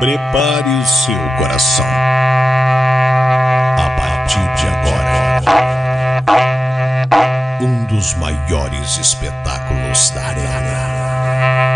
Prepare o seu coração. A partir de agora, um dos maiores espetáculos da arena.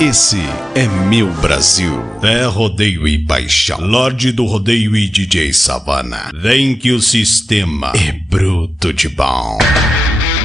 Esse é meu Brasil. É rodeio e paixão. Lorde do rodeio e DJ Savana. Vem que o sistema é bruto de bom.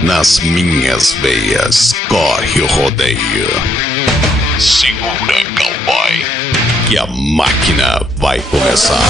Nas minhas veias corre o rodeio. Segura, cowboy, que a máquina vai começar.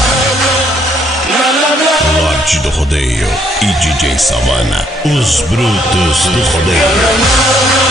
Lorde do rodeio e DJ Savana, os brutos do rodeio.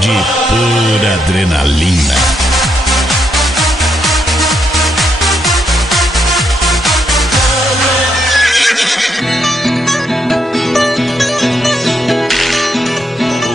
De pura adrenalina.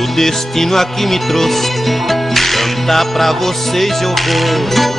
O destino aqui me trouxe, cantar pra vocês eu vou.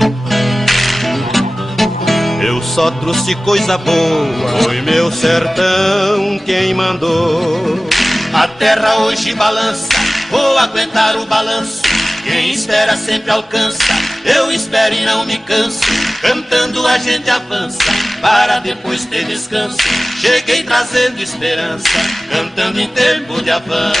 Eu só trouxe coisa boa, foi meu sertão quem mandou. A terra hoje balança, vou aguentar o balanço. Quem espera sempre alcança, eu espero e não me canso. Cantando a gente avança, para depois ter descanso. Cheguei trazendo esperança, cantando em tempo de avanço.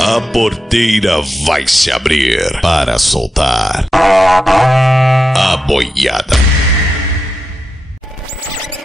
A porteira vai se abrir para soltar a boiada.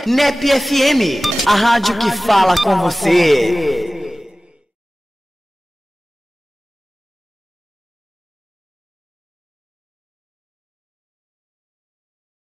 NEP FM, a rádio que fala com você.